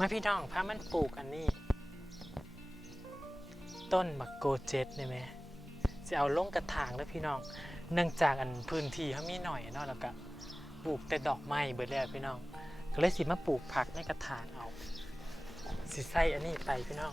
มาพี่น้องพามันปลูกอันนี้ ต้นบักโกเจ็ดได้ไหมจะเอาลงกระถางแล้วพี่น้องเนื่องจากอันพื้นที่เขามีหน่อยเนาะแล้วก็ปลูกแต่ดอกไม้เบิดแล้วพี่น้อง ก็เลยสิมาปลูกผักในกระถางเอา สิใส่อันนี้ไปพี่น้อง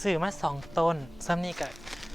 ซื้อมาสองต้นซ้ำนี่ก็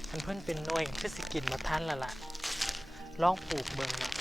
มันเพิ่นเป็นหน่วยคือสิกินมาทันละละลองปลูกเบิ่งเนาะ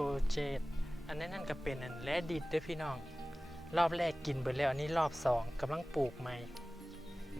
ก็สิปลูกโกเจตอันนั้นนั่นก็เป็นอันและดิดด้วยพี่น้อง รอบแรกกินไปแล้วอันนี้รอบสองกำลังปลูกใหม่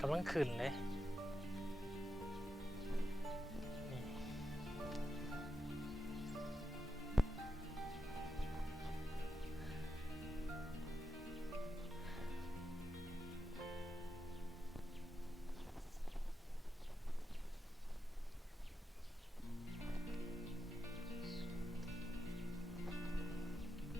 กำลังขึ้นเลย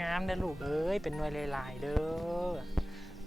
งามๆเด้อลูกเอ้ยเป็นหน่วยลายๆเด้อ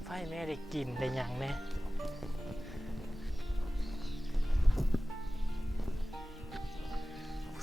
ไฟแม่ได้กินได้หยังแน่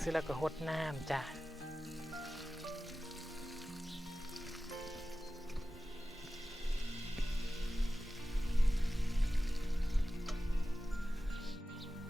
ซื้อแล้วก็หดน้ำจ้ะ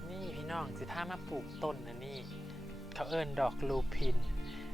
นี่พี่น้องสิพามาปลูกต้นนะนี่เขาเอิ้นดอกลูพิน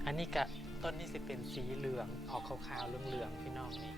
อันนี้กะ ต้นนี้สิเป็นสีเหลืองออกขาวๆเหลืองๆพี่น้องนี่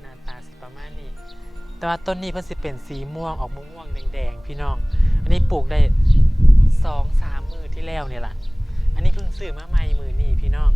หน้าตาสิประมาณนี้แต่ว่าต้นนี้เพิ่นสิเป็นสีม่วงออกม่วงๆแดงๆพี่น้อง อันนี้ปลูกได้สองสามมือที่แล้วเนี่ยแหละอันนี้เพิ่งซื้อมาใหม่มือนี่พี่น้อง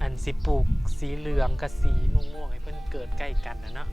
อันสิปลูกสีเหลืองกับสีม่วงๆให้เพิ่นเกิดใกล้กันนะเนาะ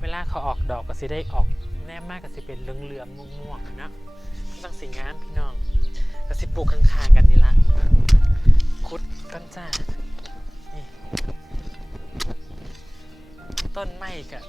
เวลาเขาออกดอกก็สิได้ออกแนบมากก็สิเป็นเหลืองๆม่วงๆนะต้องสีงามพี่น้องก็สิปลูกข้างๆกันนี่ละ ต้นไม้กับ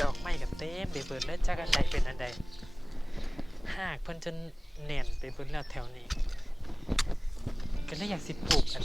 ดอกไม้กับเต็มไปเบิดแล้วจักอันใดเป็นอันใดหากเพิ่นจนแน่นไปเบิดแล้วแถวนี้ก็เลยอยากสิปลูกอัน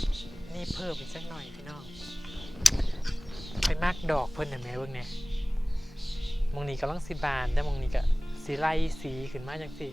นี่เพิ่มอีกสักหน่อยพี่น้องไปมากดอกเพิ่นน่ะแหม่เบิ่งแหน่มองนี้กำลังสิบานแต่มองนี้ก็สีไล่สีขึ้นมาจังสิ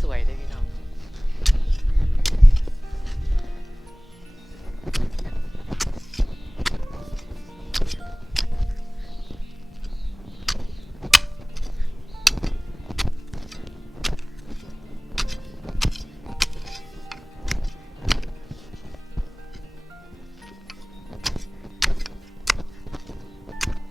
สวยๆเลยพี่น้อง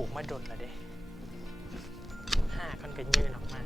ูกมาดนละเด้หากมันก็ยืนออกมา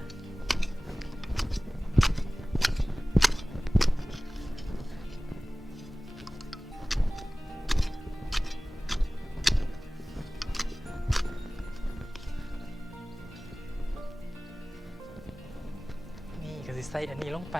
นี่ก็สิใส่อันนี้ลงไป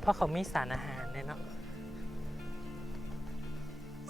เพราะเขามีสารอาหารเนี่ยเนาะ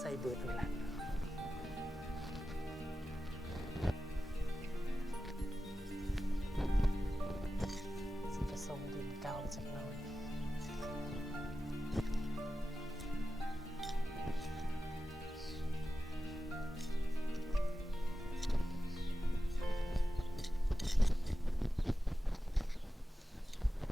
ใส่เบิร์ดนี่แหละ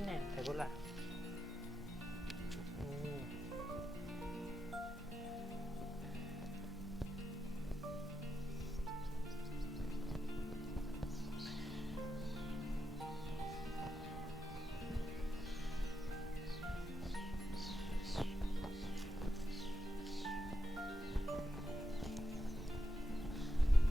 ขึ้นแน่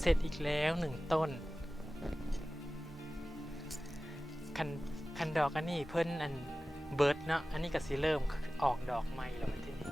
เสร็จอีกแล้วหนึ่งต้น คันคันดอกอันนี้เพิ่นอันเบิร์ดเนาะอันนี้ก็สิเริ่มออกดอกใหม่แล้ววันที่นี่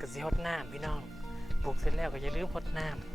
ก็สิฮดน้ำพี่น้องปลูกเสร็จแล้วก็อย่าลืมฮดน้ำ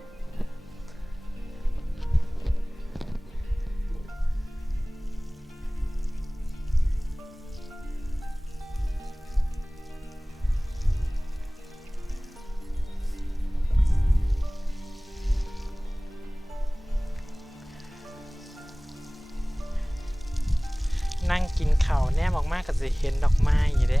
นั่งกินข้าแนมออกมากก็สิเห็นดอกไม้อยู่เด้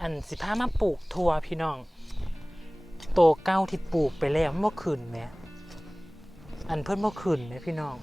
อันสิพามาปลูกทัวพี่น้อง โตเก้าที่ปลูกไปแล้วมันบ่ขึ้นแหมอันเพิ่นบ่ขึ้นแหมพี่น้อง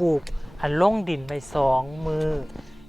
ปลูกอันลงดินไปสองมือ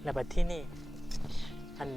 แล้วบัดที่นี่ อัน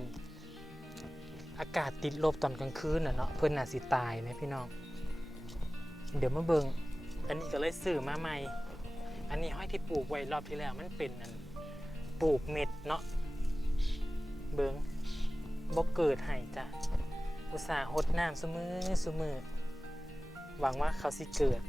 อากาศติดลบตอนกลางคืนน่ะเนาะเพิ่นน่ะสิตายแหมพี่น้อง เดี๋ยวมาเบิง อันนี้ก็เลยซื้อมาใหม่ อันนี้ห้อยที่ปลูกไว้รอบที่แล้วมันเป็นอันปลูกเม็ดเนาะ เบิงบ่เกิดให้จ้ะ อุตส่าห์หดน้ำสมือสมือ หวังว่าเขาสิเกิด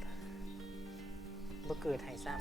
บ่เกิดให้ซ้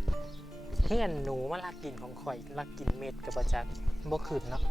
ำเพื่อนหนูมาลักกินของข่อยลักกินเม็ดกับประจักบ่ขึ้นเนาะ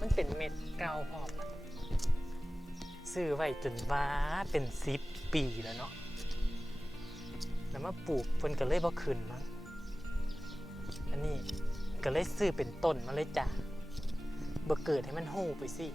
มันเป็นเม็ดเก่าพอมซื้อไว้จนว่าเป็นสิบ ปีแล้วเนาะแล้วมาปลูกเพิ่นก็เลยบ่ขึ้นมั้งอันนี้ก็เลยซื้อเป็นต้นมาเลยจ้ะบ่เกิดให้มันโหไปสิ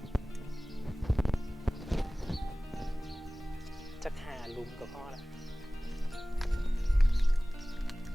จักหาลุมกับพ่อละ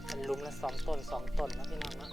อันลุมละสองต้นสองต้นนะพี่น้องเนาะ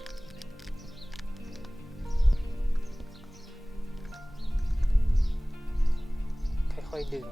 ค่อยๆดึง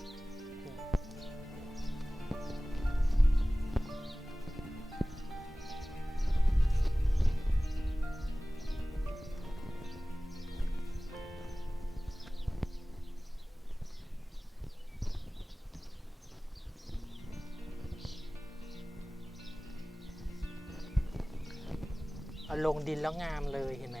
เอาลงดินแล้วงามเลยเห็นไหม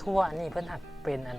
ทั่วนนี้เพิ่นหักเป็นอัน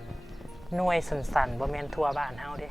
หน่วยสันสันบ่แมนทั่วบ้านเฮาเด้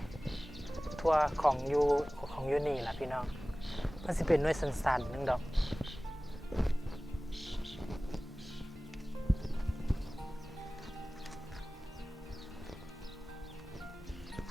ทั่วของอยู่ของอยู่นี่ล่ะพี่น้องเพิ่นสิเป็นหน่วยสันสันนึงดอก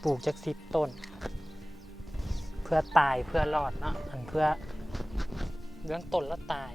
ปลูกจักสิบต้น พื่อตายเพื่อรอดเนาะอันเพื่อเรื่องต้นแล้วตาย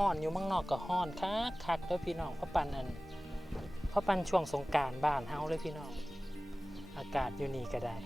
ห้อนอยู่เมืองนอกก็ห้อนคักคักด้วยพี่น้องเพราะปันอันเพราะปันช่วงสงการบ้านเฮาเลยพี่น้อง อากาศอยู่นี่ก็ได้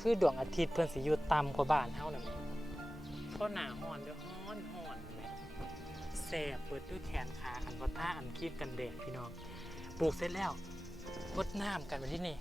คือดวงอาทิตย์เพิ่นสิอยู่ต่ำกว่าบ้านเฮานั่นแหละเพราะหนาห้อนเด้อห้อนห้อนแสบเปิดด้วยแขนขาคันว่ท่าอันคีบกันแดดพี่น้องปลูกเสร็จแล้วรดน้ำกันไปที่นี่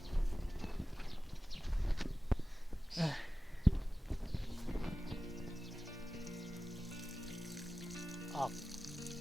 ออก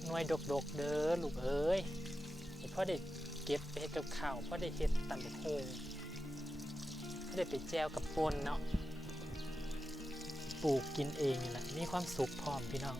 หน่วยดกๆเด้อลูกเอ้ยให้พ่อได้เก็บไปเฮ็ดกับข้าวพ่อได้เฮ็ดตำบักหุ่งพ่อได้ไปแจวกับปนเนาะปลูกกินเองนี่แหละมีความสุขพร้อมพี่น้อง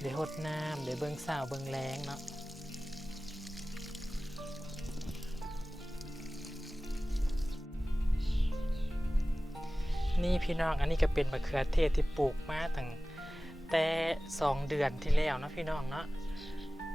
ได้หดน้ำได้เบิ่งสาวเบิ่งแรงเนาะนี่พี่น้องอันนี้ก็เป็นมะเขือเทศที่ปลูกมาตั้ง แต่สองเดือนที่แล้วนะพี่น้องเนาะ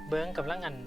เบิ้งกับลังอัน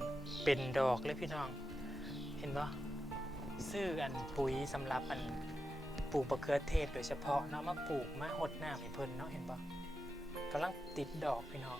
เป็นดอกเลยพี่น้อง เห็นปะซื้ออันปุ๋ยสำหรับอันปลูกมะเขือเทศโดยเฉพาะเนาะมาปลูกมาหดหน้ำให้เพิ่นเนาะเห็นปะกำลังติดดอกพี่น้อง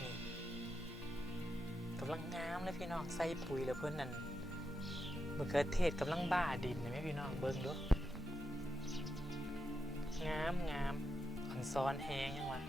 นี่กำลังงามเลยพี่น้องใส่ปุ๋ยแล้วเพิ่นนั่นมะเขือเทศกำลังบ้าดินเห็นไหมพี่น้องเบิ้งดูงามงามอันซ้อนแฮงยังวะ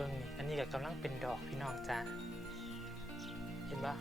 บิ่งอันนี้ก็กำลังเป็นดอกพี่น้องจ้าเห็นปะ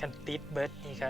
กันติดเบิร์ดนี่ก็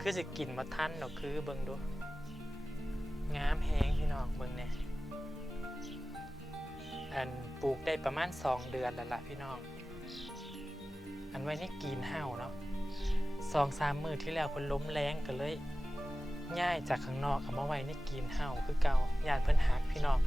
คือจะกินมาทันดอกคือเบิ่งดูงามแฮงพี่น้องเบิ่งเนี่ยอันปลูกได้ประมาณ 2 เดือนแล้วล่ะพี่น้อง อันไว้นี่กินเห้าเนาะสองสามมือที่แล้วคนล้มแรงก็เลยง่ายจากข้างนอกเอามาไว้ในกินเห่าคือเกาญาติเพิ่นหักพี่น้อง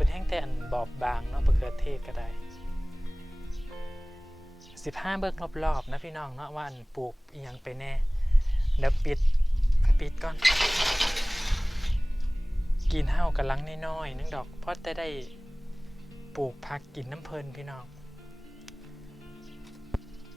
เพิ่นแห้งแต่อันบอบบางเนาะมะเขือเทศก็ได้สิบห้าเบิกรอบๆนะพี่น้องเนาะว่าอันปลูกอีหยังไปแน่เดี๋ยวปิดปิดก่อน กินเห่ากำลังน้อยๆนึงดอกเพราะจะได้ปลูกพักกินน้ำเพลินพี่น้อง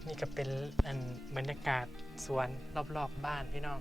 นี่ก็เป็นอันบรรยากาศสวนรอบๆบบ้านพี่น้อง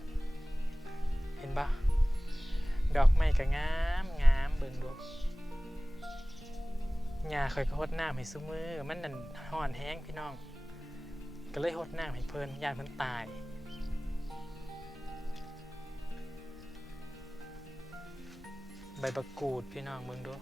เห็นปะดอกไม้ก็งามงามเบิ่งดู หญ้าคอยก็หดน้ำให้ซุมือ มันนั่นห่อนแห้งพี่น้อง ก็เลยหดน้ำให้เพิ่นยานเพิ่นตายใบบักกูดพี่น้องเบิ่งดู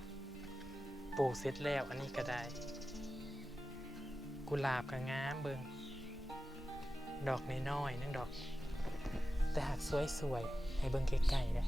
ปลูกเสร็จแล้วอันนี้ก็ได้ กุหลาบก็งามเบิ่งดอกน้อยๆนึงดอก แต่หากสวยๆให้เบิ่งใกล้ๆได้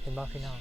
เห็นบ่พี่น้อง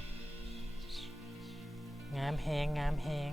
งามแหงงามแหง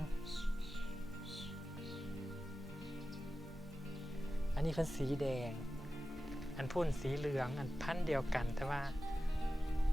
อันนี้เพิ่นสีแดง อันพุ่นสีเหลือง อันพันเดียวกันแต่ว่า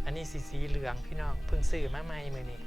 อันนี้สีสีเหลืองพี่น้องเพิ่งซื้อมาใหม่มือนี้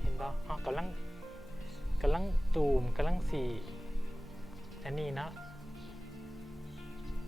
เห็นบ่อ๋อกำลังกำลังตูมกำลังสีอันนี้เนาะ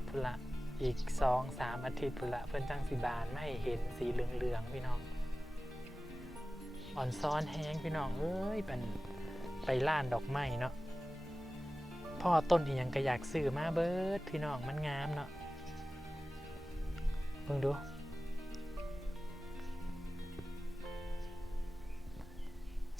พุละอีกสองสามอาทิตย์พุละเพิ่นจังสีบานไม่เห็นสีเหลืองๆพี่น้อง อ่อนซ้อนแห้งพี่น้องเอ้ยเป็นไปล้านดอกไม้เนาะพ่อต้นอีหยังก็อยากซื้อมาเบิดพี่น้องมันงามเนาะเบิ่งดู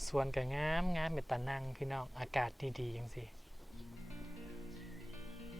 สวนก็งามงามเป็นตานั่งพี่น้องอากาศดีๆจังสิ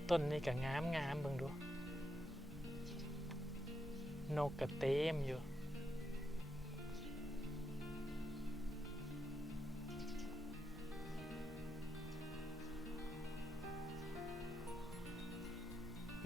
ต้นนี่ก็งามงามเบิ่งดูนกก็เต็มอยู่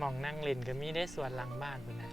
มองนั่งเล่นก็มีได้สวนหลังบ้านพุ่นนะ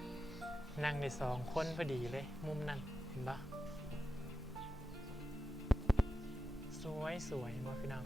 นั่งในสองคนพอดีเลย มุมนั้นเห็นปะสวยสวยบ่พี่น้อง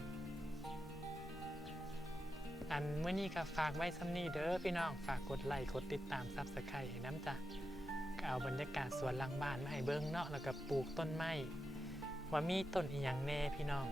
อันเมื่อนี้ก็ฝากไว้ซ้ำนี้เด้อพี่น้อง ฝากกดไลค์กดติดตามซับสไครต์ให้น้ำจ้ะก็เอาบรรยากาศสวนหลังบ้านมาให้เบิ้งเนาะแล้วก็ปลูกต้นไม้ว่ามีต้นอีหยังแน่พี่น้อง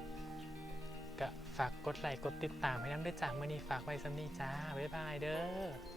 ฝากกดไลค์กดติดตามให้น้ำด้วยจ้าเมื่อนี้ฝากไว้สำนีจ้า บ๊ายบายเด้อ